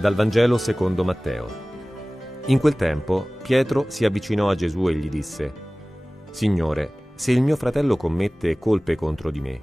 Dal Vangelo secondo Matteo. In quel tempo Pietro si avvicinò a Gesù e gli disse, Signore, se il mio fratello commette colpe contro di me,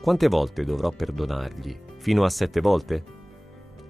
quante volte dovrò perdonargli? Fino a sette volte?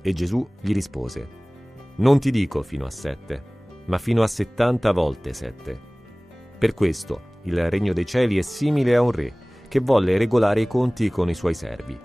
E Gesù gli rispose, Non ti dico fino a sette, ma fino a settanta volte sette. Per questo il regno dei cieli è simile a un re che volle regolare i conti con i suoi servi.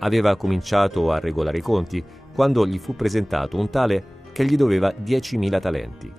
Aveva cominciato a regolare i conti quando gli fu presentato un tale che gli doveva 10.000 talenti.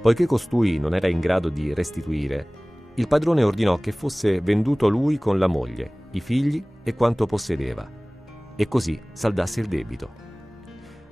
Poiché costui non era in grado di restituire, il padrone ordinò che fosse venduto lui con la moglie, i figli e quanto possedeva, e così saldasse il debito.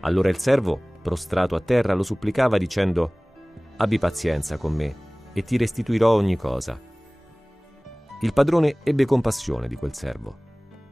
Allora il servo, prostrato a terra, lo supplicava dicendo, Abbi pazienza con me, e ti restituirò ogni cosa. Il padrone ebbe compassione di quel servo,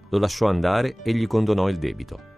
lo lasciò andare e gli condonò il debito.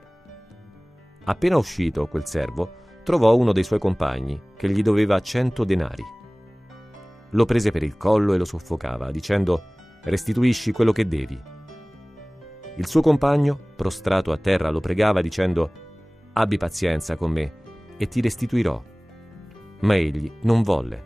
Appena uscito quel servo, trovò uno dei suoi compagni che gli doveva cento denari. Lo prese per il collo e lo soffocava, dicendo restituisci quello che devi. Il suo compagno, prostrato a terra, lo pregava dicendo abbi pazienza con me e ti restituirò. Ma egli non volle.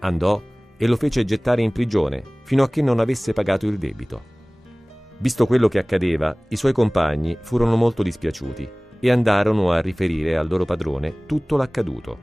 Andò e lo fece gettare in prigione fino a che non avesse pagato il debito. Visto quello che accadeva, i suoi compagni furono molto dispiaciuti e andarono a riferire al loro padrone tutto l'accaduto.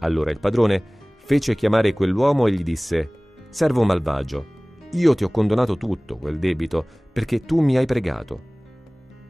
Allora il padrone fece chiamare quell'uomo e gli disse, Servo malvagio, io ti ho condonato tutto quel debito perché tu mi hai pregato.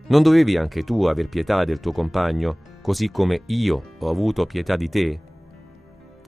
Non dovevi anche tu aver pietà del tuo compagno, così come io ho avuto pietà di te?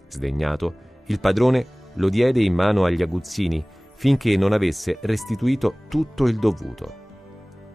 Sdegnato, il padrone lo diede in mano agli aguzzini finché non avesse restituito tutto il dovuto.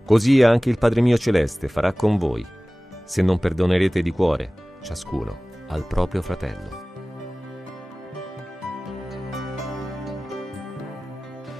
Così anche il Padre mio celeste farà con voi, se non perdonerete di cuore, ciascuno, al proprio fratello.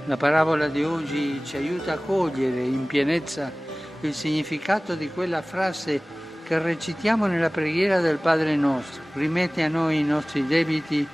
La parabola di oggi ci aiuta a cogliere in pienezza il significato di quella frase che recitiamo nella preghiera del Padre nostro. Rimetti a noi i nostri debiti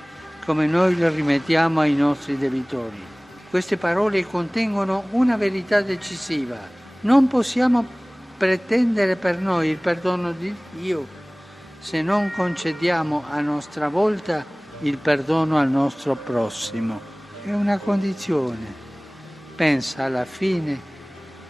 come noi li rimettiamo ai nostri debitori. Queste parole contengono una verità decisiva non possiamo pretendere per noi il perdono di Dio se non concediamo a nostra volta il perdono al nostro prossimo. È una condizione. Pensa alla fine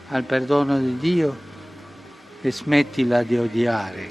al perdono di Dio e smettila di odiare.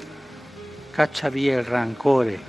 Caccia via il rancore,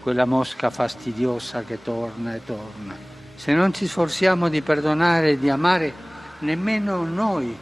quella mosca fastidiosa che torna e torna. Se non ci sforziamo di perdonare e di amare, nemmeno noi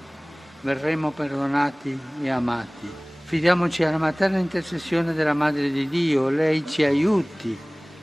verremo perdonati e amati. Fidiamoci alla materna intercessione della Madre di Dio, lei ci aiuti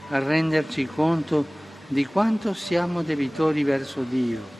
a renderci conto di quanto siamo debitori verso Dio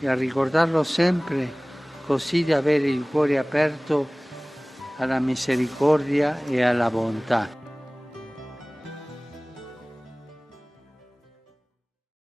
e a ricordarlo sempre così da avere il cuore aperto alla misericordia e alla bontà.